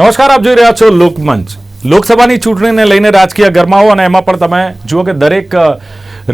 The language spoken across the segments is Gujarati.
નમસ્કાર, આપ જોઈ રહ્યા છો લોકમંચ. લોકસભાની ચૂંટણીને લઈને રાજકીય ગરમાવો અને એમાં પણ તમે જુઓ કે દરેક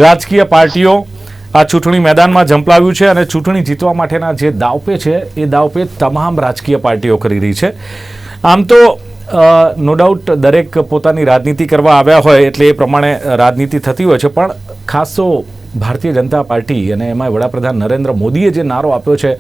રાજકીય પાર્ટીઓ આ ચૂંટણી મેદાનમાં ઝંપલાવ્યું છે અને ચૂંટણી જીતવા માટેના જે દાવપે છે, એ દાવપે તમામ રાજકીય પાર્ટીઓ કરી રહી છે. આમ તો નો ડાઉટ દરેક પોતાની રાજનીતિ કરવા આવ્યા હોય એટલે એ પ્રમાણે રાજનીતિ થતી હોય છે, પણ ખાસ તો ભારતીય જનતા પાર્ટી અને એમાં વડાપ્રધાન નરેન્દ્ર મોદીએ જે નારો આપ્યો છે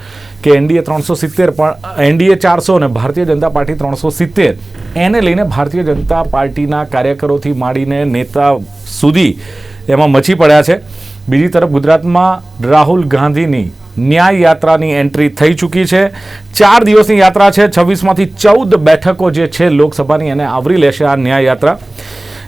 કે એનડીએ ત્રણસો સિત્તેર પણ, એનડીએ ચારસો અને ભારતીય જનતા પાર્ટી ત્રણસો સિત્તેર, એને લઈને ભારતીય જનતા પાર્ટીના કાર્યકરોથી માંડીને નેતા સુધી એમાં મચી પડ્યા છે. બીજી તરફ ગુજરાતમાં રાહુલ ગાંધીની ન્યાય યાત્રાની એન્ટ્રી થઈ ચૂકી છે. ચાર દિવસની યાત્રા છે. છવ્વીસમાંથી ચૌદ બેઠકો જે છે લોકસભાની એને આવરી લેશે આ ન્યાય યાત્રા.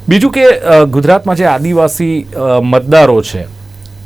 બીજું કે ગુજરાતમાં જે આદિવાસી મતદારો છે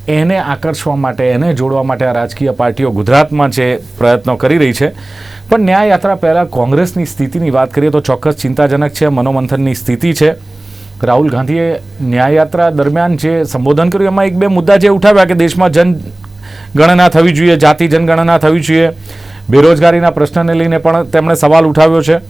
એને આકર્ષવા માટે, એને જોડવા માટે આ રાજકીય પાર્ટીઓ ગુજરાતમાં જે પ્રયત્નો કરી રહી છે. પણ ન્યાય યાત્રા પહેલાં કોંગ્રેસની સ્થિતિની વાત કરીએ તો ચોક્કસ ચિંતાજનક છે, મનોમંથનની સ્થિતિ છે. રાહુલ ગાંધીએ ન્યાય યાત્રા દરમિયાન જે સંબોધન કર્યું, એમાં એક બે મુદ્દા જે ઉઠાવ્યા કે દેશમાં જનગણના થવી જોઈએ, જાતિ જનગણના થવી જોઈએ. બેરોજગારીના પ્રશ્નને લઈને પણ તેમણે સવાલ ઉઠાવ્યો છે.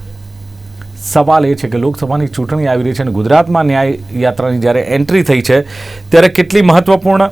સવાલ એ છે કે લોકસભાની ચૂંટણી આવી રહી છે અને ગુજરાતમાં ન્યાય યાત્રાની જ્યારે એન્ટ્રી થઈ છે, ત્યારે કેટલી મહત્વપૂર્ણ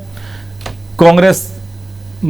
કોંગ્રેસ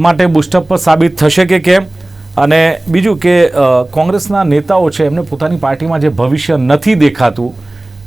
માટે બુસ્ટઅપ સાબિત થશે કે કેમ? અને બીજું કે કોંગ્રેસના નેતાઓ છે એમને પોતાની પાર્ટીમાં જે ભવિષ્ય નથી દેખાતું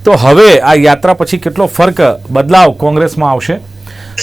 તો હવે આ યાત્રા પછી કેટલો ફર્ક બદલાવ કોંગ્રેસમાં આવશે?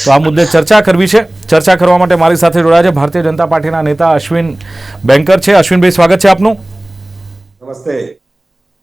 તો આ મુદ્દે ચર્ચા કરવી છે. ચર્ચા કરવા માટે મારી સાથે જોડાયા છે ભારતીય જનતા પાર્ટીના નેતા અશ્વિન બેન્કર છે. અશ્વિનભાઈ સ્વાગત છે આપનું. નમસ્તે.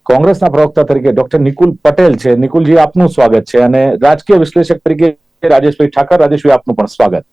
કોંગ્રેસના પ્રવક્તા તરીકે ડોક્ટર નિકુલ પટેલ છે. નિકુલજી આપનું સ્વાગત છે. અને રાજકીય વિશ્લેષક તરીકે રાજેશભાઈ ઠાકર. રાજેશભાઈ આપનું પણ સ્વાગત.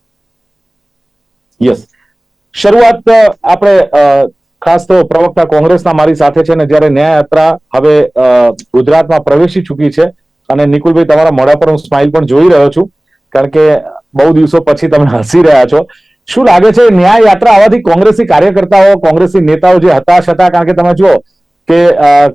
યસ શરૂઆત આપણે ખાસ તો પ્રવક્તા કોંગ્રેસના મારી સાથે છે ને જ્યારે ન્યાયયાત્રા હવે ગુજરાતમાં પ્રવેશી ચૂકી છે અને નિકુલભાઈ, તમારા મોઢા પર હું સ્માઇલ પણ જોઈ રહ્યો છું, કારણ કે બહુ દિવસો પછી તમે હસી રહ્યા છો. શું લાગે છે ન્યાયયાત્રા આવવાથી કોંગ્રેસી કાર્યકર્તાઓ, કોંગ્રેસી નેતાઓ જે હતાશ હતા? કારણ કે તમે જુઓ કે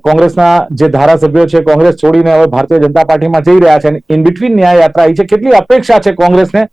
કોંગ્રેસના જે ધારાસભ્યો છે, કોંગ્રેસ છોડીને હવે ભારતીય જનતા પાર્ટીમાં જઈ રહ્યા છે ઇન બિટવીન ન્યાય યાત્રા આવી છે. કેટલી અપેક્ષા છે કોંગ્રેસને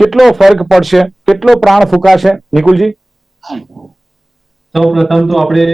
કેટલો ફર્ક પડશે? કેટલો પ્રાણ ફૂંકાશે? નિકુલજી? સૌ પ્રથમ તો આપણે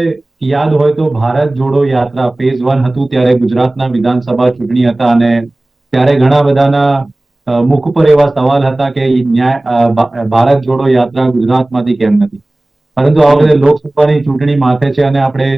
યાદ હોય તો ભારત જોડો યાત્રા. ફેઝ વન હતું ત્યારે ગુજરાતના વિધાનસભા ચૂંટણી હતા અને ત્યારે ઘણા બધાના મુખ પર એવા સવાલ હતા કે ન્યાય ભારત જોડો યાત્રા ગુજરાતમાંથી કેમ નથી? પરંતુ આ વખતે લોકસભાની ચૂંટણી માથે છે અને આપણે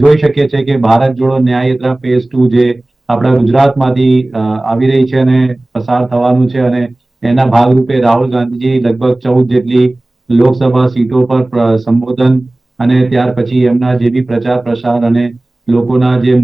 જોઈ શકીએ છીએ કે ભારત જોડો ન્યાય યાત્રા ફેઝ ટુ જે આપણા ગુજરાતમાંથી આવી રહી છે અને પસાર થવાનું છે અને એના ભાગરૂપે રાહુલ ગાંધીજી લગભગ ચૌદ જેટલી લોકસભા સીટો પર સંબોધન અને ત્યાર પછી એમના જે બી પ્રચાર પ્રસાર અને લોકોના જે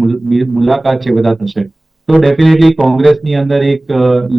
મુલાકાત છે બધા થશે. તો ડેફિનેટલી કોંગ્રેસની અંદર એક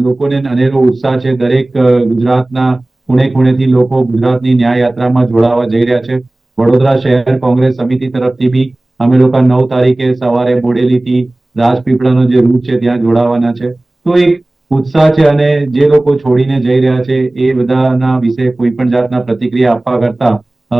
લોકોને અનેરો ઉત્સાહ છે. દરેક ગુજરાતના ખૂણે ખૂણેથી લોકો ગુજરાતની ન્યાય યાત્રામાં જોડાવા જઈ રહ્યા છે. વડોદરા શહેર કોંગ્રેસ સમિતિ તરફથી બી અમે લોકો નવ તારીખે સવારે બોડેલીથી રાજપીપળાનો જે રૂટ છે ત્યાં જોડાવાના છે. તો એક ઉત્સાહ છે અને જે લોકો છોડીને જઈ રહ્યા છે, એ બધાના વિશે કોઈ પણ જાતના પ્રતિક્રિયા આપવા કરતા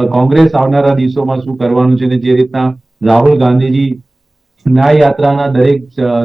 કોંગ્રેસ આવનારા દિવસોમાં શું કરવાનું છે ને જે રીતના રાહુલ ગાંધીજી ન્યાય યાત્રાના દરેક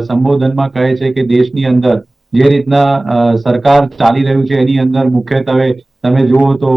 સંબોધનમાં કહે છે કે દેશની અંદર જે રીતના સરકાર ચાલી રહ્યું છે એની અંદર મુખ્યત્વે તમે જુઓ તો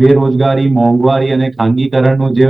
બેરોજગારી, મોંઘવારી અને ખાનગીકરણનો જે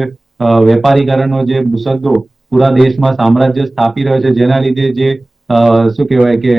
વેપારીકરણનો જે મુસદ્દો પૂરા દેશમાં સામ્રાજ્ય સ્થાપી રહ્યો છે, જેના લીધે જે શું કહેવાય કે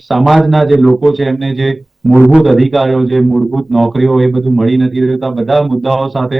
સમાજના જે લોકો છે એમને જે મૂળભૂત અધિકારો જે મૂળભૂત નોકરીઓ એ બધું મળી નથી રહ્યું આ બધા મુદ્દાઓ સાથે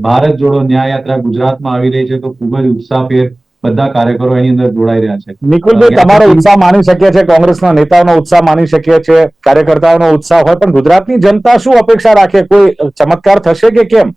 ભારત જોડો ન્યાય યાત્રા ગુજરાતમાં આવી રહી છે તો ખૂબ જ ઉત્સાહભેર બધા કાર્યકરો એની અંદર જોડાઈ રહ્યા છે. નિકુલભાઈ તમારો ઉત્સાહ માની શકીએ છે કોંગ્રેસના નેતાઓનો ઉત્સાહ માની શકીએ છે કાર્યકર્તાઓનો ઉત્સાહ હોય પણ ગુજરાતની જનતા શું અપેક્ષા રાખે? કોઈ ચમત્કાર થશે કે કેમ?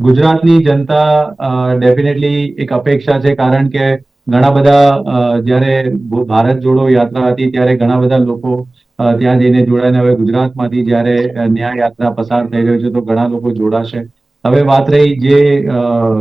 ગુજરાતની જનતા ડેફિનેટલી એક અપેક્ષા છે કારણ કે ઘણા બધા જ્યારે ભારત જોડો યાત્રા હતી ત્યારે ઘણા બધા લોકો ત્યાં જઈને જોડાઈને હવે ગુજરાતમાંથી જ્યારે ન્યાય યાત્રા પસાર થઈ રહ્યો છે તો ઘણા લોકો જોડાશે. હવે વાત રહી જે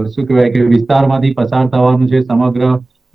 શું કહેવાય કે વિસ્તારમાંથી પસાર થવાનું છે સમગ્ર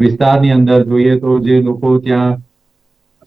વિસ્તારની અંદર જોઈએ તો જે લોકો ત્યાં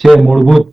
છે મૂળભૂત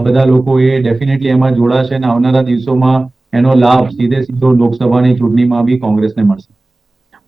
બધા લોકો એ ડેફિનેટલી એમાં જોડાશે અને આવનારા દિવસોમાં એનો લાભ સીધે સીધો લોકસભાની ચૂંટણીમાં બી કોંગ્રેસને મળશે.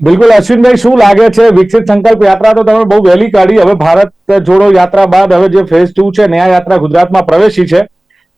બિલકુલ અશ્વિનભાઈ, શું લાગે છે? વિકસિત સંકલ્પ યાત્રા તો તમે બહુ વહેલી કાઢી. હવે ભારત જોડો યાત્રા બાદ હવે જે ફેઝ ટુ છે ન્યાય યાત્રા ગુજરાતમાં પ્રવેશી છે,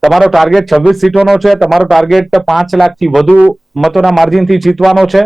તમારો ટાર્ગેટ છવ્વીસ સીટોનો છે, તમારો ટાર્ગેટ પાંચ લાખથી વધુ મતોના માર્જિનથી જીતવાનો છે.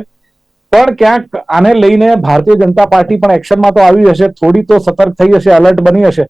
પણ ક્યાંક આને લઈને ભારતીય જનતા પાર્ટી પણ એક્શનમાં તો આવી હશે, થોડી તો સતર્ક થઈ હશે એલર્ટ બની હશે.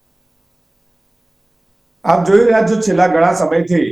આપ જોઈ રહ્યા છો છેલ્લા ઘણા સમયથી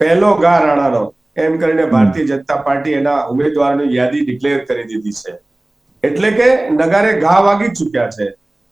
પહેલો ગા રાણાનો એમ કરીને ભારતીય જનતા પાર્ટી એના ઉમેદવારની યાદી ડિક્લેર કરી દીધી છે. એટલે કે નગારે ઘા વાગી ચૂક્યા છે.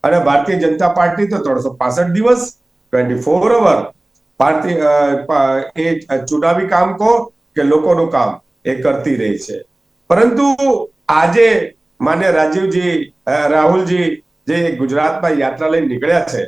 અને ભારતીય જનતા પાર્ટી તો ત્રણસો પાસઠ દિવસ ટ્વેન્ટી ફોર અવર ભારતીય એ ચુનાવી કામ કહો કે લોકોનું કામ એ કરતી રહી છે. પરંતુ આજે માન્ય રાજીવજી રાહુલજી જે ગુજરાતમાં યાત્રા લઈને નીકળ્યા છે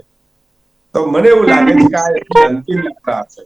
તો મને એવું લાગે છે કે આ અંતિમ યાત્રા હશે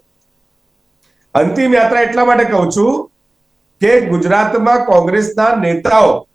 અંતિમ યાત્રા એટલા માટે કહું છું કે ગુજરાતમાં કોંગ્રેસના નેતાઓ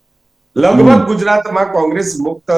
લગભગ ગુજરાતમાં કોંગ્રેસ મુક્ત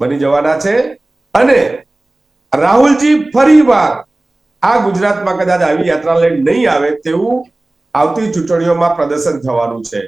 બની જવાના છે. અને રાહુલજી ફરીવાર આ ગુજરાતમાં કદાચ આવી યાત્રા લઈને નહીં આવે તેવું આવતી ચૂંટણીઓમાં પ્રદર્શન થવાનું છે.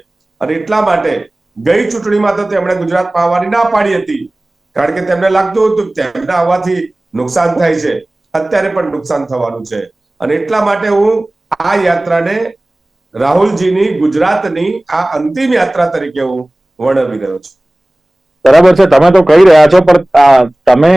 અને એટલા માટે ગઈ ચૂંટણીમાં તો તેમણે ગુજરાતમાં આવવાની ના પાડી હતી. કારણ કે તેમને લાગતું હતું કે તેમને આવવાથી નુકસાન થાય છે. અત્યારે પણ નુકસાન થવાનું છે. અને એટલા માટે હું આ યાત્રાને રાહુલજીની ગુજરાતની આ અંતિમ યાત્રા તરીકે હું વર્ણવી રહ્યો છું. બરાબર છે, તમે તો કહી રહ્યા છો, પણ તમે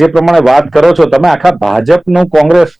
જે પ્રમાણે વાત કરો છો, તમે આખા ભાજપનું કોંગ્રેસ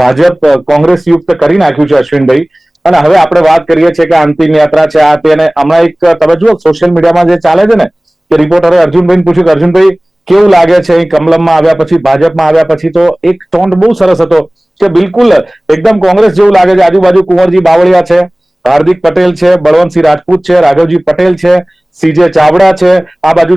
ભાજપ કોંગ્રેસ યુક્ત કરી નાખ્યું છે અશ્વિનભાઈ. અને હવે આપણે વાત કરીએ છીએ કે અંતિમ યાત્રા છે, આ તેને હમણાં એક, તમે જુઓ, સોશિયલ મીડિયામાં જે ચાલે છે ને, કે રિપોર્ટરે અર્જુનભાઈ પૂછ્યું કે અર્જુનભાઈ કેવું લાગે છે? કમલમમાં આવ્યા પછી, ભાજપમાં આવ્યા પછી તો એક ટોન્ટ બહુ સરસ હતો કે બિલકુલ એકદમ કોંગ્રેસ જેવું લાગે છે. આજુબાજુ કુંવરજી બાવળિયા છે, હાર્દિક પટેલ છે, બળવંતસિંહ રાજપૂત છે, રાઘવજી પટેલ છે, સીજે ચાવડા છે, આ બાજુ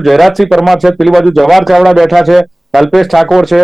જયરાજસિંહ પરમાર છે, પેલી બાજુ જવાહર ચાવડા બેઠા છે, અલ્પેશ ઠાકોર છે,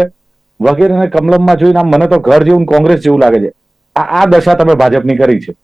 વગેરે કમલમમાં જોઈને મને તો ઘર જેવું કોંગ્રેસ જેવું લાગે છે. આ આ દશા તમે ભાજપની કરી છે.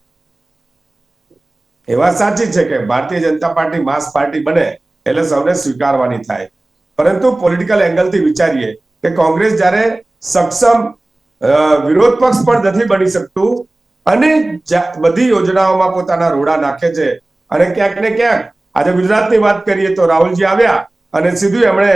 એ વાત સાચી છે કે ભારતીય જનતા પાર્ટી માસ પાર્ટી બને એટલે સૌને સ્વીકારવાની થાય. પરંતુ પોલિટિકલ એંગલથી વિચારીએ કે કોંગ્રેસ જ્યારે સક્ષમ વિરોધ પક્ષ પણ નથી બની શકતું અને બધી યોજનાઓમાં પોતાના રોડા નાખે છે અને ક્યાંક ને ક્યાંક, આજે ગુજરાતની વાત કરીએ તો રાહુલજી આવ્યા અને સીધું એમણે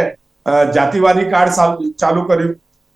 જાતિવાદી કાર્ડ ચાલ- કર્યું.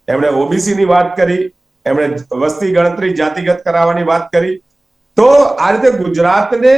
એમણે ઓબીસી ની વાત કરી, એમણે વસ્તી ગણતરી જાતિગત કરાવવાની વાત કરી. તો આ રીતે ગુજરાતને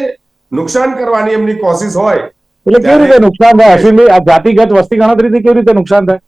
નુકસાન કરવાની એમની કોશિશ હોય એટલે કેવી રીતે નુકસાન થાય? અશ્વિનભાઈ આ જાતિગત વસ્તી ગણતરીથી કેવી રીતે નુકસાન થાય?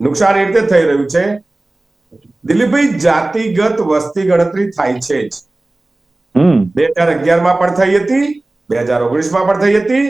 નુકસાન એ રીતે થઈ રહ્યું છે. દિલીપભાઈ જાતિગત વસ્તી ગણતરી થાય છે જ. બે હજાર અગિયારમાં પણ થઈ હતી બે હજાર ઓગણીસમાં પણ થઈ હતી.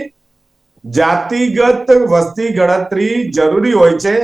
જાતિગત વસ્તી ગણતરી જરૂરી હોય છે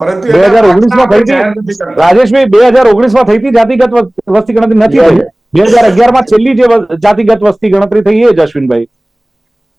પરંતુ બે હજાર ઓગણીસમાં થઈ હતી? રાજેશભાઈ બે હજાર ઓગણીસમાં થઈ હતી જાતિગત વસ્તી ગણતરી? નથી થઈ. બે હજાર અગિયારમાં છેલ્લી જે જાતિગત વસ્તી ગણતરી થઈ એ જ અશ્વિનભાઈ.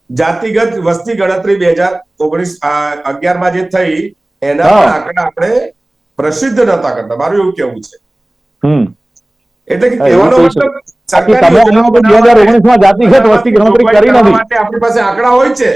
જાતિગત વસ્તી ગણતરી બે હજાર ઓગણીસ અગિયારમાં જે થઈ એના આંકડા આપણે પ્રસિદ્ધ નતા કરતા. મારું એવું કેવું છે. એટલે કે કહેવાનો મતલબ બાકી સરકારી તમે યોજનાઓ આમાં તો 2019 માં જાતિગત વસ્તી ગણતરી કરી નથી. આપણી પાસે આંકડા હોય છે.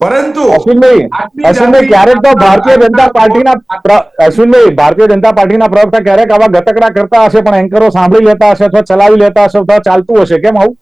પરંતુ અશ્વિનભાઈ અશ્વિનભાઈ ક્યારેક તો ભારતીય જનતા પાર્ટીના પ્ર- અશ્વિનભાઈ ભારતીય જનતા પાર્ટીના પ્રવક્તા ક્યારેક આવા ગતકડા કરતા હશે પણ એન્કરો સાંભળી લેતા હશે અથવા ચલાવી લેતા હશે અથવા ચાલતું હશે. કેમ આવું?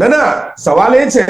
ના ના સવાલ એ છે.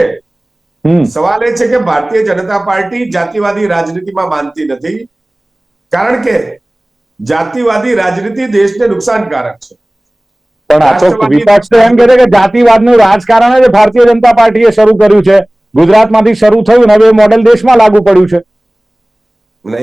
સવાલ એ છે કે ભારતીય જનતા પાર્ટી જાતિવાદી રાજનીતિમાં માનતી નથી. કારણ કે જાતિવાદી રાજનીતિ દેશને નુકસાનકારક છે. પણ આ તો વિપક્ષ તો એમ કહે છે કે જાતિવાદનું રાજકારણ જ ભારતીય જનતા પાર્ટીએ શરૂ કર્યું છે. ગુજરાતમાંથી શરૂ થયું ને હવે મોડેલ દેશમાં લાગુ પડ્યું છે.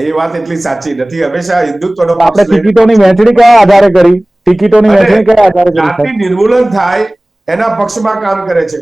એ વાત એટલી સાચી નથી. હંમેશા હિન્દુત્વનો આપણે ટિકિટોની વહેંચણી કયા આધારે કરી? ટિકિટોની વહેંચણી કયા આધારે કરી? જાતિ નિર્મૂલન થાય એના પક્ષમાં કામ કરે છે.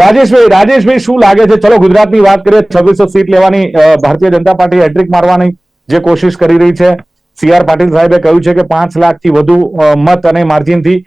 રાજેશભાઈ રાજેશભાઈ શું લાગે છે? ચલો ગુજરાતની વાત કરીએ છવ્વીસો સીટ લેવાની ભારતીય જનતા પાર્ટી હેટ્રિક મારવાની જે કોશિશ કરી રહી છે. સી આર પાટીલ સાહેબે કહ્યું છે કે પાંચ લાખથી વધુ મત અને માર્જિનથી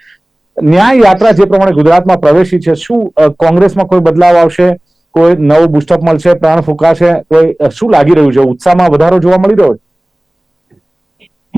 ન્યાય યાત્રા જે પ્રમાણે ગુજરાતમાં પ્રવેશી છે શું કોંગ્રેસમાં કોઈ બદલાવ આવશે? કોઈ નવું બુસ્ટઅપ મળશે? પ્રાણ ફૂંકાશે? કોઈ શું લાગી રહ્યું છે? ઉત્સાહમાં વધારો જોવા મળી રહ્યો છે?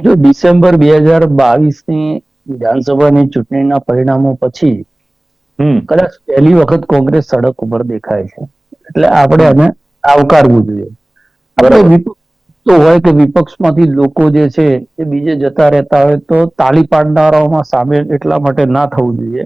જો ડિસેમ્બર બે હજાર બાવીસની વિધાનસભાની ચૂંટણીના પરિણામો પછી કદાચ પહેલી વખત કોંગ્રેસ સડક ઉપર દેખાય છે. એટલે આપણે એને આવકારવું જોઈએ. આપણે તો હોય કે વિપક્ષમાંથી લોકો જે છે એ બીજે જતા રહેતા હોય તો તાળી પાડનારાઓમાં સામેલ એટલા માટે ના થવું જોઈએ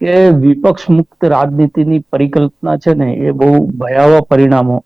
કે વિપક્ષ મુક્ત રાજનીતિની પરિકલ્પના છે ને એ બહુ ભયાવહ પરિણામો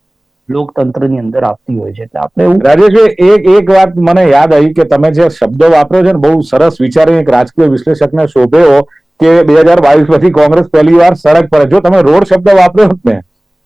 લોકતંત્રની અંદર આપતી હોય છે. એટલે આપણે એવું રાજેશભાઈ એક એક વાત મને યાદ આવી કે તમે જે શબ્દો વાપરો છો ને બહુ સરસ વિચારી એક રાજકીય વિશ્લેષકને શોભ્યો કે બે હજાર બાવીસ પછી કોંગ્રેસ પહેલી વાર સડક પર જો તમે રોડ શબ્દ વાપર્યો હોત ને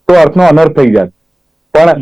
તો અર્થનો અનર્થ થઈ જાત પણ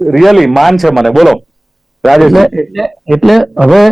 રિયલી માન છે મને. બોલો. રાજેશ એટલે એટલે હવે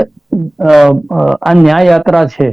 આ ન્યાય યાત્રા છે.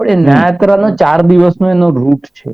પણ એ ન્યાય યાત્રાનો ચાર દિવસનો એનો રૂટ છે.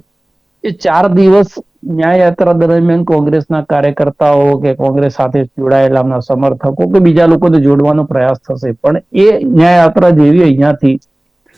એ ચાર દિવસ ન્યાય યાત્રા દરમિયાન કોંગ્રેસના કાર્યકર્તાઓ કે કોંગ્રેસ સાથે જોડાયેલા એમના સમર્થકો કે બીજા લોકોને જોડવાનો પ્રયાસ થશે. પણ એ ન્યાયયાત્રા જેવી અહીંયાથી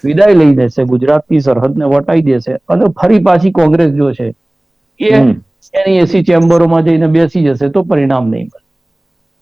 વિદાય લઈ દેશે ગુજરાતની સરહદને વટાઈ દેશે અને ફરી પાછી કોંગ્રેસ જો છે એ એની એસી ચેમ્બરોમાં જઈને બેસી જશે તો પરિણામ નહીં મળે.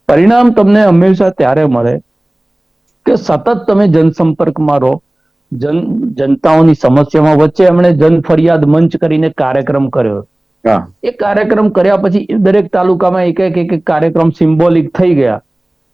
પરિણામ તમને હંમેશા ત્યારે મળે કે સતત તમે જનસંપર્કમાં રહો. જન જનતાઓની સમસ્યામાં વચ્ચે એમણે જન ફરિયાદ મંચ કરીને કાર્યક્રમ કર્યો. એ કાર્યક્રમ કર્યા પછી દરેક તાલુકામાં એક એક એક કાર્યક્રમ સિમ્બોલિક થઈ ગયા.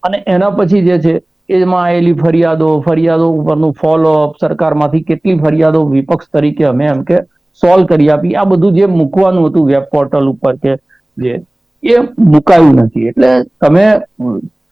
અને એના પછી જે છે, એમાં આવેલી ફરિયાદો ફરિયાદો ઉપરનું ફોલોઅપ સરકારમાંથી કેટલી ફરિયાદો વિપક્ષ તરીકે અમે એમ કે સોલ્વ કરી આપી. આ બધું જે મૂકવાનું હતું વેબ પોર્ટલ ઉપર કે જે, એ મુકાયું નથી. એટલે તમે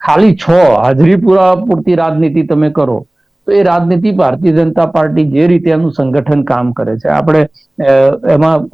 ખાલી છો. હાજરી પૂરા પૂરતી રાજનીતિ તમે કરો. તો એ રાજનીતિ ભારતીય જનતા પાર્ટી જે રીતે એનું સંગઠન કામ કરે છે. આપણે એમાં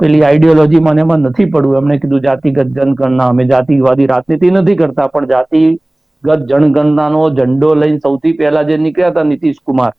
પેલી આઈડિયોલોજીમાં એમાં નથી પડવું. એમણે કીધું જાતિગત જનગણના અમે જાતિવાદી રાજનીતિ નથી કરતા પણ જાતિગત જનગણનાનો ઝંડો લઈને સૌથી પહેલા જે નીકળ્યા હતા નીતિશ કુમાર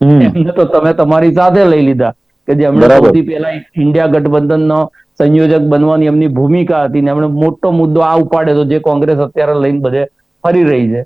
એમને તો તમે તમારી સાથે લઈ લીધા કે જે એમણે સૌથી પહેલા ઇન્ડિયા ગઠબંધનનો સંયોજક બનવાની એમની ભૂમિકા હતી ને એમણે મોટો મુદ્દો આ ઉપાડ્યો હતો જે કોંગ્રેસ અત્યારે લઈને બધે ફરી રહી છે.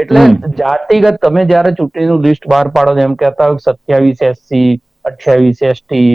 એટલે જાતિગત તમે જયારે ચૂંટણીનું લિસ્ટ બહાર પાડો એમ કહેતા હોય સત્યાવીસ એસસી અઠ્યાવીસ એસટી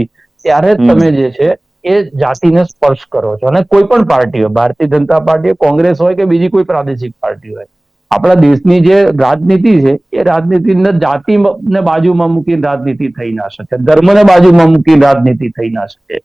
ત્યારે જ તમે જે છે એ જાતિને સ્પર્શ કરો છો. અને કોઈ પણ પાર્ટી હોય ભારતીય જનતા પાર્ટી હોય, કોંગ્રેસ હોય કે બીજી કોઈ પ્રાદેશિક પાર્ટી હોય આપણા દેશની જે રાજનીતિ છે એ રાજનીતિને જાતિને બાજુમાં મૂકીને રાજનીતિ થઈ ના શકે ધર્મને બાજુમાં મૂકીને રાજનીતિ થઈ ના શકે.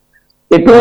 એટલે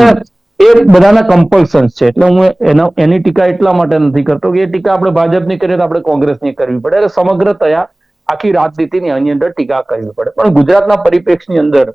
એ બધાના કમ્પલ્સન્સ છે. એટલે હું એના, એની ટીકા એટલા માટે નથી કરતો કે એ ટીકા આપણે ભાજપની કરીએ તો આપણે કોંગ્રેસની કરવી પડે. એટલે સમગ્ર તયા આખી રાજનીતિની આની અંદર ટીકા કરવી પડે. પણ ગુજરાતના પરિપ્રેક્ષની અંદર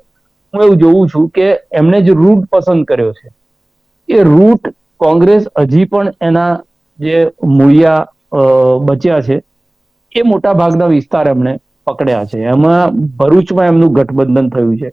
હું એવું જોઉં છું કે એમણે જે રૂટ પસંદ કર્યો છે, એ રૂટ કોંગ્રેસ હજી પણ એના જે મૂળિયા બચ્યા છે, એ મોટા ભાગના વિસ્તાર એમણે પકડ્યા છે. એમાં ભરૂચમાં એમનું ગઠબંધન થયું છે.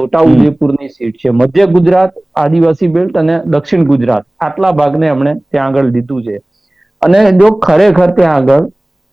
છોટા હમ. ઉદેપુરની સીટ છે. મધ્ય ગુજરાત આદિવાસી બેલ્ટ અને દક્ષિણ ગુજરાત. આટલા ભાગને એમણે ત્યાં આગળ લીધું છે. અને જો ખરેખર ત્યાં આગળ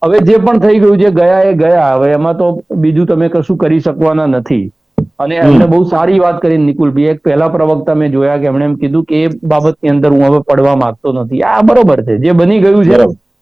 હવે જે પણ થઈ ગયું છે ગયા એ ગયા. હવે એમાં તો બીજું તમે કશું કરી શકવાના નથી. અને એમને બહુ સારી વાત કરી નિકુલભાઈ એક પહેલા પ્રવક્તા મેં જોયા કે એમણે એમ કીધું કે એ બાબતની અંદર હું હવે પડવા માંગતો નથી. આ બરોબર છે. જે બની ગયું છે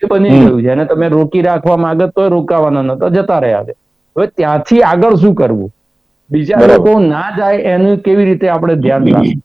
એ બની ગયું છે. અને તમે રોકી રાખવા માંગત તો રોકાવાના નતા જતા રહ્યા છે. હવે ત્યાંથી આગળ શું કરવું? બીજા લોકો ના જાય એનું કેવી રીતે આપણે ધ્યાન રાખવું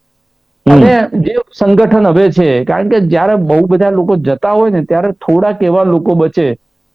અને જે સંગઠન હવે છે કારણ કે જ્યારે બહુ બધા લોકો જતા હોય ને ત્યારે થોડાક એવા લોકો બચે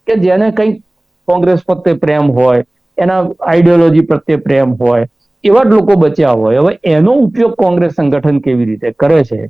કે જેને કંઈક કોંગ્રેસ પ્રત્યે પ્રેમ હોય એના આઈડિયોલોજી પ્રત્યે પ્રેમ હોય એવા જ લોકો બચ્યા હોય. હવે એનો ઉપયોગ કોંગ્રેસ સંગઠન કેવી રીતે કરે છે?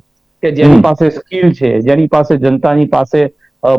કે જેની પાસે સ્કિલ છે જેની પાસે જનતાની પાસે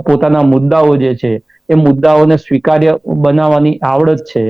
પોતાના મુદ્દાઓ જે છે એ મુદ્દાઓને સ્વીકાર્ય બનાવવાની આવડત છે.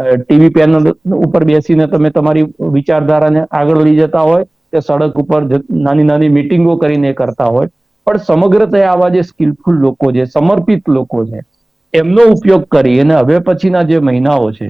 ટીવી પેનલ ઉપર બેસીને તમે તમારી વિચારધારાને આગળ લઈ જતા હોય કે સડક ઉપર નાની નાની મિટિંગો કરીને કરતા હોય. પણ સમગ્રતયા આવા જે સ્કિલફુલ લોકો છે સમર્પિત લોકો છે એમનો ઉપયોગ કરી અને હવે પછીના જે મહિનાઓ છે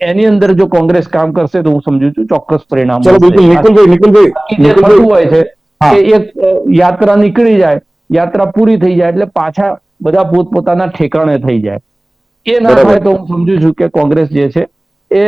એની અંદર જો કોંગ્રેસ કામ કરશે તો હું સમજુ છું ચોક્કસ પરિણામ હોય છે કે એક યાત્રા નીકળી જાય યાત્રા પૂરી થઈ જાય એટલે પાછા બધા પોતપોતાના ઠેકાણે થઈ જાય. એ ના. થાય તો હું સમજુ છું કે કોંગ્રેસ જે છે એ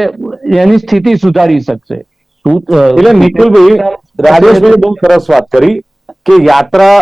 એની સ્થિતિ સુધારી શકશે. એટલે નિખિલભાઈ રાજેશભાઈ બહુ સરસ વાત કરી કે યાત્રા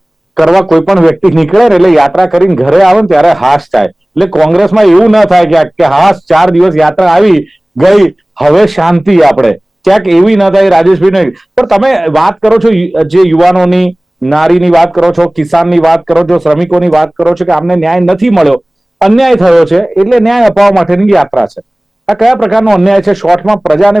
કરવા કોઈ પણ વ્યક્તિ નીકળે ને એટલે યાત્રા કરીને ઘરે આવે ને ત્યારે હાશ થાય. એટલે કોંગ્રેસમાં એવું ના થાય કે કે હાશ ચાર દિવસ યાત્રા આવી ગઈ હવે શાંતિ આપણે. ક્યાંક એવી ના થાય રાજેશભાઈ ને પણ તમે વાત કરો છો જે યુવાનોની નારીની વાત કરો છો કિસાનની વાત કરો છો શ્રમિકોની વાત કરો છો કે આમને ન્યાય નથી મળ્યો. અન્યાય થયો છે એટલે ન્યાય અપાવવા માટેની યાત્રા છે. આ કયા પ્રકારનો અન્યાય છે? શોર્ટમાં પ્રજાને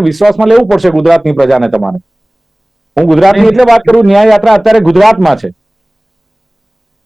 વિશ્વાસમાં લેવું પડશે ગુજરાતની પ્રજાને તમારે. હું ગુજરાતની એટલે વાત કરું, ન્યાય યાત્રા અત્યારે ગુજરાતમાં છે.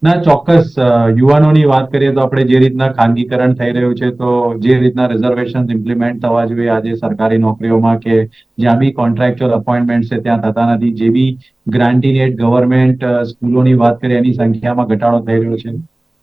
ના, ચોક્કસ યુવાનોની વાત કરીએ તો આપણે જે રીતના ખાનગીકરણ થઈ રહ્યું છે, તો જે રીતના રિઝર્વેશન ઇમ્પ્લિમેન્ટ થવા જોઈએ, આજે સરકારી નોકરીઓમાં કે જ્યાં બી કોન્ટ્રાક્ચ્યુઅલ અપોઇન્ટમેન્ટ છે, ત્યાં થતા નથી. જે બી ગ્રાન્ટીનેટ ગવર્મેન્ટ સ્કૂલોની વાત કરીએ, એની સંખ્યામાં ઘટાડો થઈ રહ્યો છે.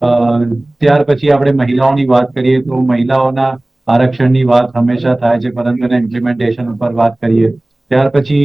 ત્યાર પછી આપણે મહિલાઓની વાત કરીએ તો મહિલાઓના આરક્ષણની વાત હંમેશા થાય છે, પરંતુ એના ઇમ્પ્લિમેન્ટેશન ઉપર વાત કરીએ. ત્યાર પછી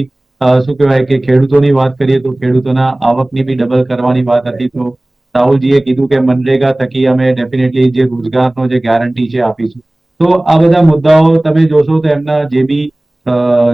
શું કહેવાય કે ખેડૂતોની વાત કરીએ તો ખેડૂતોના આવકની બી ડબલ કરવાની વાત હતી તો રાહુલજીએ કીધું કે મનરેગા થકી અમે ડેફિનેટલી જે રોજગારનો જે ગેરંટી છે આપીશું. તો આ બધા મુદ્દાઓ તમે જોશો તો એમના જે બી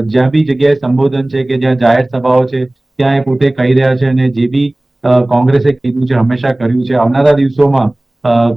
જ્યાં બી જગ્યાએ સંબોધન છે કે જ્યાં જાહેર સભાઓ છે, ત્યાં એ પોતે કહી રહ્યા છે અને જે બી કોંગ્રેસે કીધું છે હંમેશા કર્યું છે. આવનારા દિવસોમાં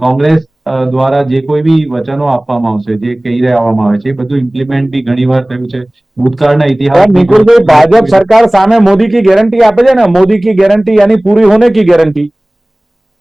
કોંગ્રેસ દ્વારા જે કોઈ બી વચનો આપવામાં આવશે જે કહી રહેવામાં આવે છે એ બધું ઇમ્પ્લિમેન્ટ બી ઘણી વાર થયું છે. ભૂતકાળના ઇતિહાસ નિકુલભાઈ ભાજપ સરકાર સામે મોદી કી ગેરંટી આપે છે ને? મોદી કી ગેરંટી યાની પૂરી હોને કી ગેરંટી?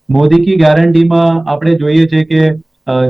મોદી કી ગેરંટીમાં આપણે જોઈએ છે કે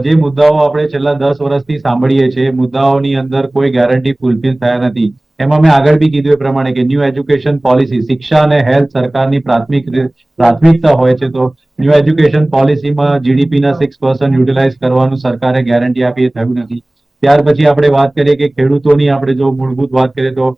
જે મુદ્દાઓ આપણે છેલ્લા દસ વર્ષથી સાંભળીએ છીએ મુદ્દાઓની અંદર કોઈ ગેરંટી ફૂલફિલ થયા નથી. એમાં મેં આગળ બી કીધું એ પ્રમાણે કે ન્યૂ એજ્યુકેશન પોલિસી શિક્ષા અને હેલ્થ સરકારની પ્રાથમિક પ્રાથમિકતા હોય છે તો ન્યૂ એજ્યુકેશન પોલિસીમાં જીડીપી ના સિક્સ પર્સન્ટ યુટિલાઇઝ કરવાનું સરકારે ગેરંટી આપી એ થયું નથી. ત્યાર પછી આપણે વાત કરીએ કે ખેડૂતોની આપણે જો મૂળભૂત વાત કરીએ તો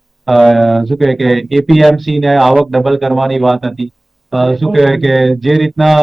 શું કહેવાય કે એપીએમસી ને આવક ડબલ કરવાની વાત હતી. શું કહેવાય કે જે રીતના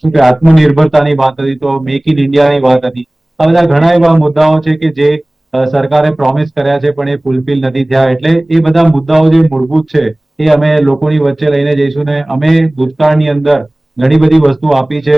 શું કે આત્મનિર્ભરતાની વાત હતી તો મેક ઇન ઇન્ડિયાની વાત હતી. આ બધા ઘણા એવા મુદ્દાઓ છે કે જે સરકારે પ્રોમિસ કર્યા છે, પણ એ ફૂલફિલ નથી થયા. એટલે એ બધા મુદ્દાઓ જે મૂળભૂત છે, એ અમે લોકોની વચ્ચે લઈને જઈશું ને અમે ભૂતકાળની અંદર ઘણી બધી વસ્તુ આપી છે.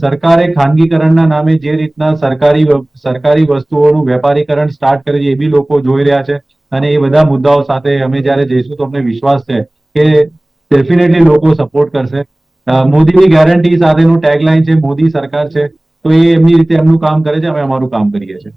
સરકારે ખાનગીકરણના નામે જે રીતના સરકારી સરકારી વસ્તુઓનું વેપારીકરણ સ્ટાર્ટ કર્યું છે, એ બી લોકો જોઈ રહ્યા છે. અને એ બધા મુદ્દાઓ સાથે અમે જ્યારે જઈશું તો અમને વિશ્વાસ છે કે ડેફિનેટલી લોકો સપોર્ટ કરશે. મોદીની ગેરંટી સાથેનું ટેગલાઇન છે, મોદી સરકાર છે. તો એ એમની રીતે એમનું કામ કરે છે, અમે અમારું કામ કરીએ છીએ.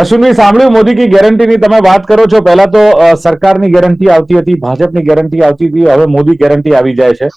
અશ્વિનભાઈ, સાંભળ્યું મોદી કી ગેરંટીની? તમે વાત કરો છો. પહેલા તો સરકારની ગેરંટી આવતી હતી, ભાજપની ગેરંટી આવતી હતી. હવે મોદી ગેરંટી આવી જાય છે.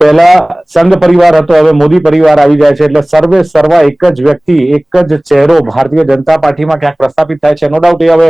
પહેલા સંઘ પરિવાર હતો, હવે મોદી પરિવાર આવી જાય છે. એટલે સર્વે સર્વા એક જ વ્યક્તિ, એક જ ચહેરો ભારતીય જનતા પાર્ટીમાં ક્યાંક પ્રસ્થાપિત થાય છે. નો ડાઉટ એ હવે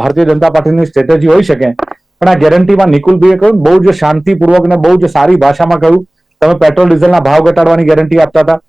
ભારતીય જનતા પાર્ટીની સ્ટ્રેટેજી હોઈ શકે. પણ આ ગેરંટીમાં નિકુલભાઈએ કહ્યું બહુ જ શાંતિપૂર્વક ને બહુ જ સારી ભાષામાં કહ્યું. તમે પેટ્રોલ, ડીઝલના ભાવ ઘટાડવાની ગેરંટી આપતા હતા.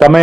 તમે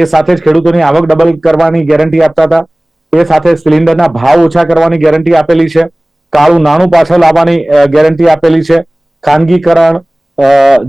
એ સાથે જ ખેડૂતોની આવક ડબલ કરવાની ગેરંટી આપતા હતા. એ સાથે સિલિન્ડરના ભાવ ઓછા કરવાની ગેરંટી આપેલી છે. કાળું નાણું પાછળ લાવવાની ગેરંટી આપેલી છે. ખાનગીકરણ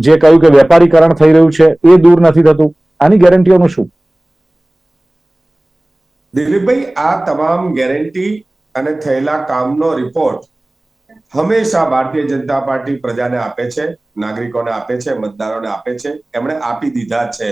જે કહ્યું કે વેપારીકરણ થઈ રહ્યું છે, એ દૂર નથી થતું. આની ગેરંટીઓનું શું? દિલીપભાઈ, આ તમામ ગેરંટી અને થયેલા કામનો રિપોર્ટ હંમેશા ભારતીય જનતા પાર્ટી પ્રજાને આપે છે, નાગરિકોને આપે છે, મતદારોને આપે છે. એમણે આપી દીધા છે.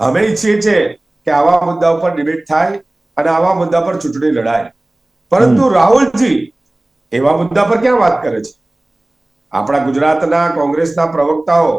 અમે ઈચ્છીએ છીએ કે આવા મુદ્દા ઉપર ડિબેટ થાય અને આવા મુદ્દા પર ચૂંટણી લડાય. પરંતુ રાહુલજી એવા મુદ્દા પર ક્યાં વાત કરે છે? આપણા ગુજરાતના કોંગ્રેસના પ્રવક્તાઓ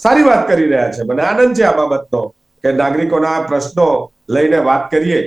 સારી વાત કરી રહ્યા છે. મને આનંદ છે આ બાબતનો કે નાગરિકોના પ્રશ્નો લઈને વાત કરીએ.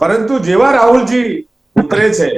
પરંતુ જેવા રાહુલજી ઉતરે છે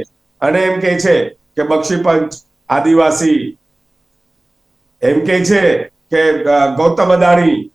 અને એમ કે છે કે બક્ષીપંચ આદિવાસી એમ કે છે કે ગૌતમ અદાણી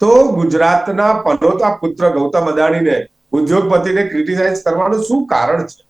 તો ગુજરાતના પનોતા પુત્ર ગૌતમ અદાણીને ઉદ્યોગપતિને ક્રિટિસાઇઝ કરવાનું શું કારણ છે?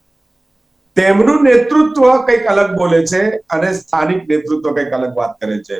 તેમનું નેતૃત્વ કંઈક અલગ બોલે છે અને સ્થાનિક નેતૃત્વ કંઈક અલગ વાત કરે છે.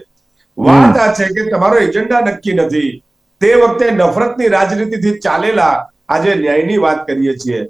વાત આ છે કે તમારો એજન્ડા નક્કી નથી. તે વખતે નફરતની રાજનીતિથી ચાલેલા આજે ન્યાયની વાત કરીએ છીએ.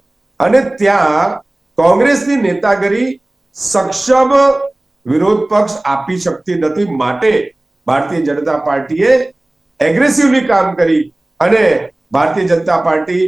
અને ત્યાં કોંગ્રેસની નેતાગરી સક્ષમ વિરોધ પક્ષ આપી શકતી નથી માટે ભારતીય જનતા પાર્ટીએ એગ્રેસિવલી કામ કરી અને ભારતીય જનતા પાર્ટી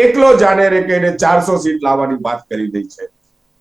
એકલો જાણે રે કહીને ચારસો સીટ લાવવાની વાત કરી રહી છે.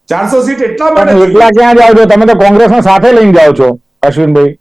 ચારસો સીટ એટલા માટે એકલા ક્યાં જાઓ છો? તમે તો કોંગ્રેસ સાથે લઈને જાઓ છો અશ્વિનભાઈ.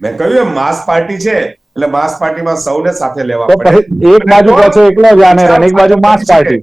મેં કહ્યું એમ માસ પાર્ટી છે એટલે માસ પાર્ટીમાં સૌને સાથે લેવા પડે. એક બાજુ પાછો એકલો જાણે અને એક બાજુ માસ પાર્ટી.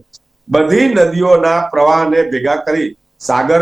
બધી નદીઓના પ્રવાહને ભેગા કરી સાગર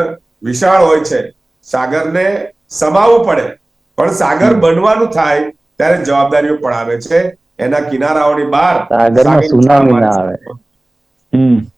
વિશાળ હોય છે. સાગરને સમાવવું પડે. પણ સાગર બનવાનું થાય ત્યારે જવાબદારીઓ પણ આવે છે. એના કિનારાઓની બહાર સાગરમાં સુનામી ના આવે.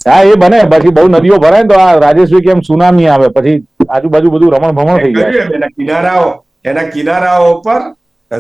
હા એ બને. પછી બહુ નદીઓ ભરાય ને તો આ રાજેશભાઈ કેમ સુનામી આવે? પછી આજુબાજુ બધું રમણ ભમણ થઈ જાય. એના કિનારાઓ એના કિનારાઓ પર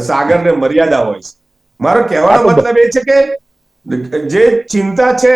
સાગરને મર્યાદા હોય છે. મારો કહેવાનો મતલબ એ છે કે જે ચિંતા છે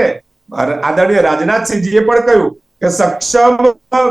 આદરણીય રાજનાથસિંહજીએ પણ કહ્યું કે સક્ષમ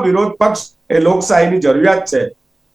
વિરોધ પક્ષ એ લોકશાહીની જરૂરિયાત છે.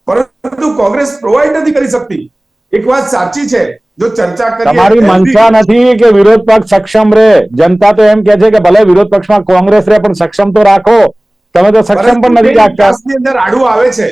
પરંતુ કોંગ્રેસ પ્રોવાઈડ નથી કરી શકતી. એક વાત સાચી છે જો ચર્ચા કરીએ તમારી મનસા નથી કે વિરોધ પક્ષ સક્ષમ રહે. જનતા તો એમ કે છે કે ભલે વિરોધ પક્ષમાં કોંગ્રેસ રહે પણ સક્ષમ તો રાખો. તમે તો સક્ષમ પણ નથી રાખતા. વિકાસની અંદર આડું આવે છે.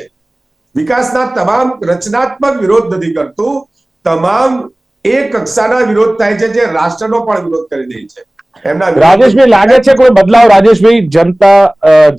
વિકાસના તમામ રચનાત્મક વિરોધ નથી કરતું. તમામ એ કક્ષાના વિરોધ થાય છે જે રાષ્ટ્રનો પણ વિરોધ કરી દે છે. રાજેશભાઈ લાગે છે કોઈ બદલાવ? રાજેશભાઈ જનતા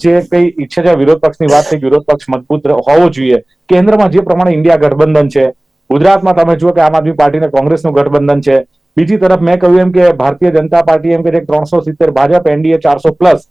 જે કઈ ઈચ્છે છે વિરોધ પક્ષની વાત થઈ વિરોધ પક્ષ મજબૂત હોવો જોઈએ. કેન્દ્રમાં જે પ્રમાણે ઇન્ડિયા ગઠબંધન છે ગુજરાતમાં તમે જુઓ કે આમ આદમી પાર્ટી અને કોંગ્રેસનું ગઠબંધન છે. બીજી તરફ મેં કહ્યું એમ કે ભારતીય જનતા પાર્ટી એમ કે ત્રણસો સિત્તેર ભાજપ એનડીએ ચારસો પ્લસ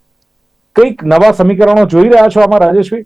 કંઈક નવા સમીકરણો જોઈ રહ્યા છો આમાં રાજેશભાઈ?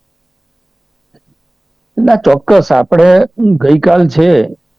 ના ચોક્કસ. આપણે ગઈકાલ છે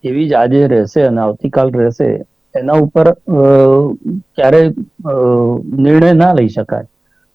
એવી જ આજે રહેશે અને આવતીકાલ રહેશે. એના ઉપર અ, ક્યારેય નિર્ણય ના લઈ શકાય.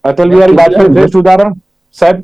અટલ બિહારી વાજપેયી શ્રેષ્ઠ ઉદાહરણ સાહેબ?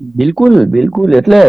બિલકુલ બિલકુલ. એટલે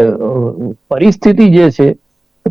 પરિસ્થિતિ જે છે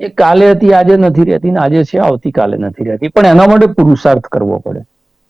એ કાલે હતી, આજે નથી રહેતી ને આજે છે, આવતીકાલે નથી રહેતી. પણ એના માટે પુરુષાર્થ કરવો પડે.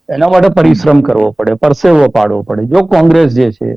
એના માટે પરિશ્રમ કરવો પડે, પરસેવો પાડવો પડે. જો કોંગ્રેસ જે છે,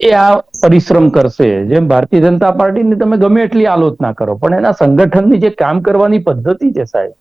એ આ પરિશ્રમ કરશે. જેમ ભારતીય જનતા પાર્ટીની તમે ગમે એટલી આલોચના કરો, પણ એના સંગઠનની જે કામ કરવાની પદ્ધતિ છે સાહેબ,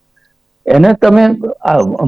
એને તમે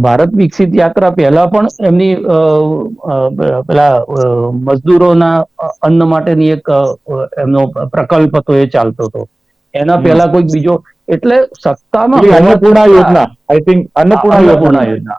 ભારત વિકસિત યાત્રા પહેલા પણ એમની પેલા મજદૂરોના અન્ન માટેની એક એમનો પ્રકલ્પ હતો એ ચાલતો હતો. એના પહેલા કોઈક બીજો એટલે સત્તામાં અન્નપૂર્ણા યોજના આઈ થિંક અન્નપૂર્ણા યોજના.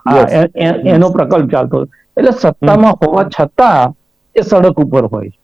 એનો પ્રકલ્પ ચાલતો એટલે સત્તામાં હોવા છતાં એ સડક ઉપર હોય છે.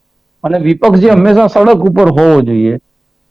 અને વિપક્ષ જે હંમેશા સડક ઉપર હોવો જોઈએ.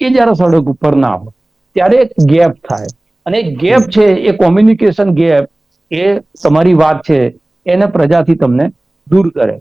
એ જયારે સડક ઉપર ના હોય ત્યારે એક ગેપ થાય. અને ગેપ છે એ કોમ્યુનિકેશન ગેપ એ તમારી વાત છે એને પ્રજાથી તમને દૂર કરે.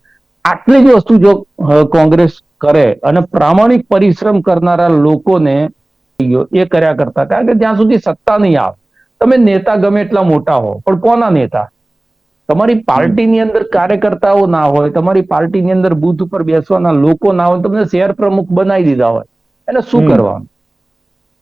આટલી જ વસ્તુ જો કોંગ્રેસ કરે અને પ્રામાણિક પરિશ્રમ કરનારા લોકોને એ કર્યા કરતા કારણ કે જ્યાં સુધી સત્તા નહીં આવે. તમે નેતા ગમે એટલા મોટા હો પણ કોના નેતા? તમારી પાર્ટીની અંદર કાર્યકર્તાઓ ના હોય તમારી પાર્ટીની અંદર બુથ ઉપર બેસવાના લોકો ના હોય તમને શહેર પ્રમુખ બનાવી દીધા હોય. એને શું કરવાનું?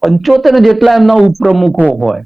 પંચોતેર જેટલા એમના ઉપપ્રમુખો હોય.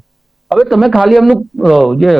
હવે તમે ખાલી એમનું જે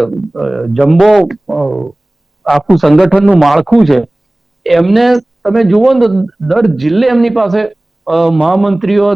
જમ્બો આખું સંગઠનનું માળખું છે એમને તમે જુઓ ને દર જિલ્લે એમની પાસે મહામંત્રીઓ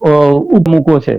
ઉપમુખો છે.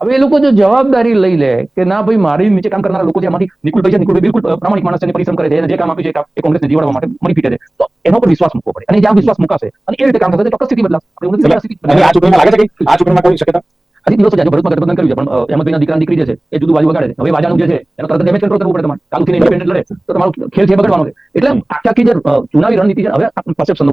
હવે એ લોકો જો જવાબદારી લઈ લે કે ના ભાઈ મારી નીચે કામ કરનારા લોકો છે નિકુલ ભાઈ છે નિકુલભાઈ બિલકુલ પ્રામાણિક માણસ છે પરિશ્રમ કરે છે જે કામ આપ્યું છે એ કોંગ્રેસને જીવાડવા માટે મરી પીટે છે. તો એનો પર વિશ્વાસ મૂકવો પડે. અને જ્યાં વિશ્વાસ મુકાશે અને એ રીતે કામ થશે તો ચોક્કસ સ્થિતિ બદલાશે આ ચૂંટણીમાં લાગે છે કે આ ચૂંટણીમાં કોઈ શક્યતા? હજી દિવસો છે ભરૂચમાં ગઠબંધન કર્યું છે પણ અ, દીકરા દીકરી જે છે એ જુદું બાજુ વગાડે છે. હવે વાજાનું જે છે એનો તરત ડેમેજ કંટ્રોલ કરવું પડે તમારે. કાલથી ઇન્ડિપેન્ડન્ટ લડે. તો તમારો ખેલ છે બગડવાનો છે. એટલે આખી આખી જે ચુનાવી રણનીતિ છે હવે પરસેપ્શનનો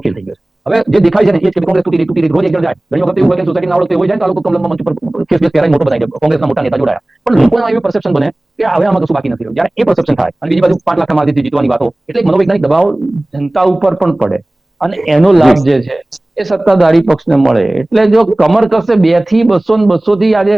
ખેલ થઈ ગયો છે. હવે જે દેખાય છે ને એ જ કોંગ્રેસ તૂટી તૂટી રોજ એક જણ જાય. ઘણી વખત એવું હોય કે સોસાયટીના આવડત હોય જાય તો લોકો કમલમમાં મંચ ઉપર કેસ બેસ પહેરાઈને મોટો બનાવી દે કોંગ્રેસના મોટા નેતા જોડાયા. પણ લોકોના એવી પરસેપ્શન બને કે હવે આમાં કશું બાકી નથી રહ્યું. જ્યારે એ પરસેપ્શન થાય અને બીજી બાજુ પાંચ લાખ માર્જિનથી જીતવાની વાતો એટલે મનોવૈજ્ઞાનિક દબાવ જનતા ઉપર પણ પડે. અને એનો લાભ જે છે એ સત્તાધારી પક્ષને મળે. એટલે જો કમર કસે બેથી બસો ને બસો થી આજે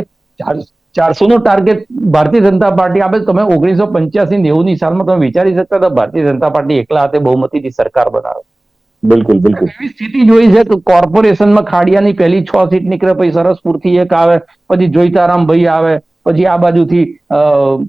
ચારસો નો ટાર્ગેટ ભારતીય જનતા પાર્ટી આપે તમે ઓગણીસો પંચ્યાસી નેવું ની સાલમાં તમે વિચારી શકતા હતા ભારતીય જનતા પાર્ટી એકલા હાથે બહુમતીથી સરકાર બનાવે. બિલકુલ બિલકુલ. એવી સ્થિતિ જોઈ છે કે કોર્પોરેશનમાં ખાડિયાની પહેલી છ સીટ નીકળે પછી સરસપુરથી એક આવે પછી જોઈતારામ ભાઈ આવે પછી આ બાજુથી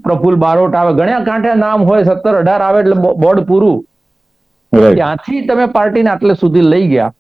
પ્રફુલ બારોટ આવે. ઘણા કાંઠે નામ હોય સત્તર અઢાર આવે એટલે બોર્ડ પૂરું. ત્યાંથી તમે પાર્ટીને આટલે સુધી લઈ ગયા.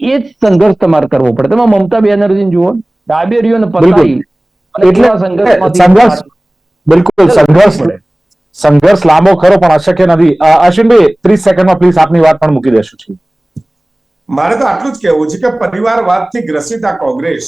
એ જ સંઘર્ષ તમારે કરવો પડે. તમે મમતા બેનર્જીને જુઓ ડાબેરીઓને પતાવી એટલે સંઘર્ષ બિલકુલ સંઘર્ષ સંઘર્ષ લાંબો ખરો પણ અશક્ય નથી. અશ્વિનભાઈ ત્રીસ સેકન્ડમાં પ્લીઝ આપની વાત પણ મૂકી દેશું. છીએ મારે તો આટલું જ કહેવું છે કે પરિવારવાદથી ગ્રસિત આ કોંગ્રેસ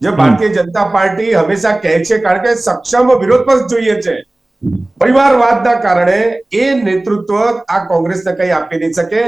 જે ભારતીય જનતા પાર્ટી હંમેશા કહે છે કારણ કે સક્ષમ વિરોધ પક્ષ જોઈએ છે. પરિવારવાદના કારણે એ નેતૃત્વ આ કોંગ્રેસને કઈ આપી નહીં શકે.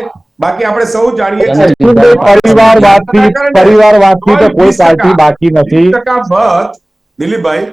બાકી આપણે સૌ જાણીએ છીએ. પરિવારવાદથી પરિવારવાદથી તો કોઈ પાર્ટી બાકી નથી. મત દિલીપભાઈ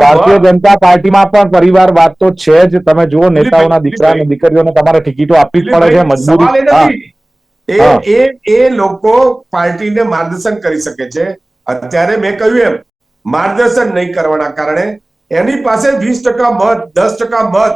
ભારતીય જનતા પાર્ટીમાં પણ પરિવારવાદ તો છે જ. તમે જુઓ નેતાઓના દીકરા અને દીકરીઓને તમારે ટિકિટો આપવી જ પડે છે મજબૂરી એ એ એ લોકો પાર્ટીને માર્ગદર્શન કરી શકે છે. અત્યારે મેં કહ્યું એમ માર્ગદર્શન નહીં કરવાના કારણે એની પાસે વીસ ટકા મત દસ ટકા મત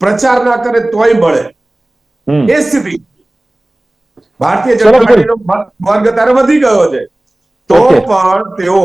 પ્રચાર ના કરે તોય મળે. એ સ્થિતિ. ભારતીય જનતા. પાર્ટીનો વર્ગ અત્યારે વધી ગયો છે. તો પણ તેઓ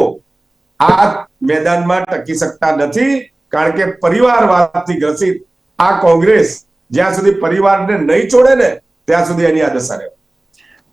આ મેદાનમાં ટકી શકતા નથી કારણ કે પરિવારવાદથી ગ્રસિત આ કોંગ્રેસ જ્યાં સુધી પરિવારને નહીં છોડે ને ત્યાં સુધી એની આ દશા રહે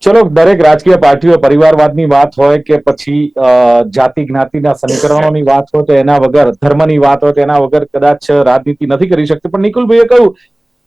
ચલો, દરેક રાજકીય પાર્ટીઓ, પરિવારવાદની વાત હોય કે પછી જાતિ જ્ઞાતિના સમીકરણોની વાત હોય તો એના વગર, ધર્મની વાત હોય તો એના વગર કદાચ રાજનીતિ નથી કરી શકતી. પણ નિકુલભાઈએ કહ્યું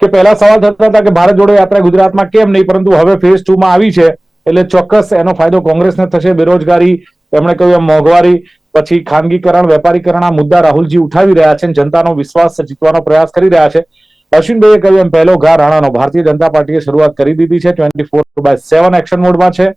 કે પહેલા સવાલ થતા હતા કે ભારત જોડો યાત્રા ગુજરાતમાં કેમ નહીં, પરંતુ હવે ફેઝ ટુ માં આવી છે, એટલે ચોક્કસ એનો ફાયદો કોંગ્રેસને થશે, બેરોજગારી, એમણે કહ્યું એમ મોંઘવારી, પછી ખાનગીકરણ, વેપારીકરણ, આ મુદ્દા રાહુલજી ઉઠાવી રહ્યા છે જનતાનો વિશ્વાસ જીતવાનો પ્રયાસ કરી રહ્યા છે. અશ્વિનભાઈએ કહ્યું એમ પહેલો ઘા રાણાનો. ભારતીય જનતા પાર્ટીએ શરૂઆત કરી દીધી છે. Twenty four by seven action મોડમાં છે.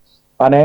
અને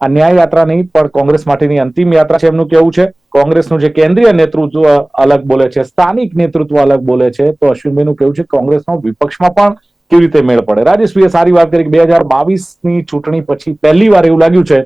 આ ન્યાય યાત્રાની પણ કોંગ્રેસ માટેની અંતિમ યાત્રા છે એમનું કેવું છે? કોંગ્રેસનું જે કેન્દ્રીય નેતૃત્વ અલગ બોલે છે, સ્થાનિક નેતૃત્વ અલગ બોલે છે, તો અશ્વિનભાઈનું કેવું છે? કોંગ્રેસનો વિપક્ષમાં પણ કેવી રીતે મેળ પડે? રાજેશભાઈએ સારી વાત કરી કે બે હજાર બાવીસની ચૂંટણી પછી પહેલી વાર એવું લાગ્યું છે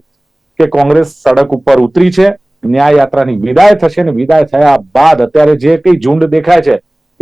કે કોંગ્રેસ સડક ઉપર ઉતરી છે. ન્યાય યાત્રાની વિદાય થશે અને વિદાય થયા બાદ અત્યારે જે કઈ ઝુંડ દેખાય છે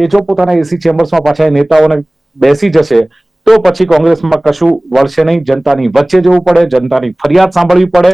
એ જો પોતાના એસી ચેમ્બર્સમાં પાછા નેતાઓને બેસી જશે, તો પછી કોંગ્રેસમાં કશું વળશે નહીં. જનતાની વચ્ચે જવું પડે, જનતાની ફરિયાદ સાંભળવી પડે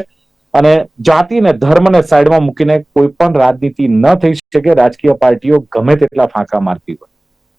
અને જાતિ ને ધર્મને સાઈડમાં મૂકીને કોઈ પણ રાજનીતિ ન થઈ શકે, રાજકીય પાર્ટીઓ ગમે તેટલા ફાંકા મારતી હોય.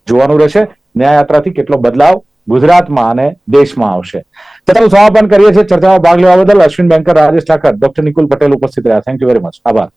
જોવાનું રહેશે, ન્યાયયાત્રાથી કેટલો બદલાવ ગુજરાતમાં અને દેશમાં આવશે. ચાલો સમાપન કરીએ છીએ. ચર્ચામાં ભાગ લેવા બદલ અશ્વિન બેંકર રાજેશ ઠાકર, ડોક્ટર નિકુલ પટેલ ઉપસ્થિત રહ્યા. થેન્ક યુ વેરી મચ આભાર.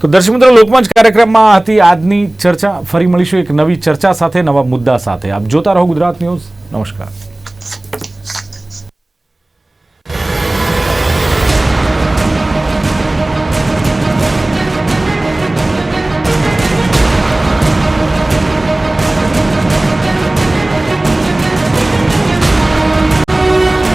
તો દર્શક મિત્રો, લોકમંચ કાર્યક્રમમાં હતી આજની ચર્ચા. ફરી મળીશું એક નવી ચર્ચા સાથે, નવા મુદ્દા સાથે. આપ જોતા રહો ગુજરાત ન્યૂઝ. નમસ્કાર.